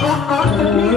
Oh, my God.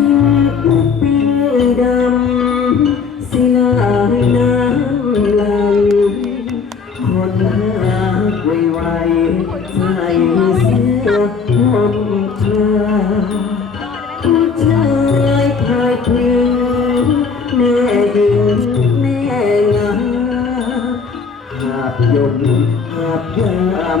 หาบยนต์หาบยาม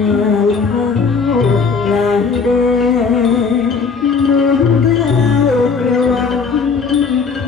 ลายเท้าลายแดงนุ่งเกล้ากระวัง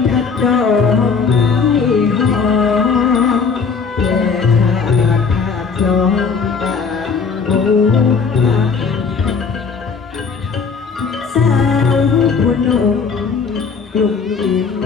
ทัดดอกไม้หอมแต่ขาดขาดจองตางหูสาวผู้หนุ่มกลุ่ม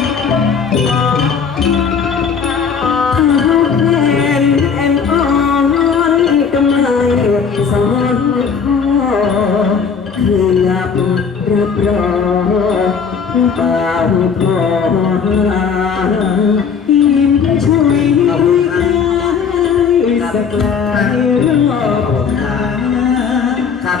ครับ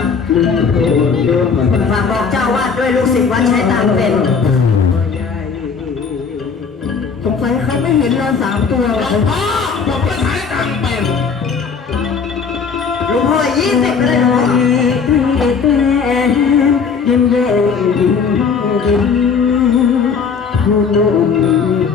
ฝากบอกเจ้าวาดด้วยลูกศิษย์วัดใช้ตามเป็นสงสัยเขาไม่เห็นเราสามตัวหลวงพ่อผมก็ใช้ตังเป็นหลวงพ่อยี่สิบไปเลยหลวงพ่ ยิ้มผู้หนุ่ม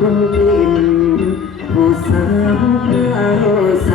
กุ้งกินผู้สาวก้าวใส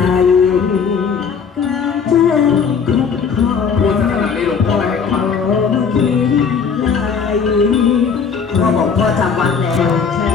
กลางเจ้าคุกคอพูดขนาดนี้หลวงพ่อไม่ให้เขามายิ้มไหลพ่อบอกพ่อจำวัดแล้วใช่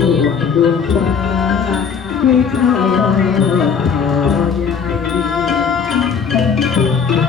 รวงดวงฟ้าไม่ทอทอใหญ่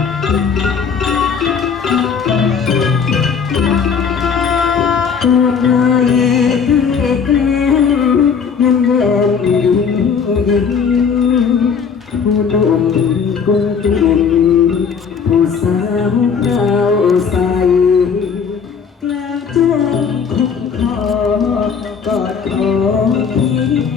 อง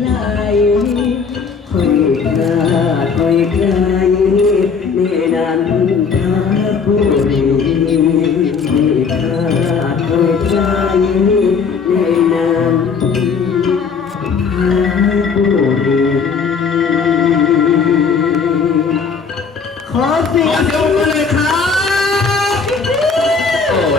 ไหล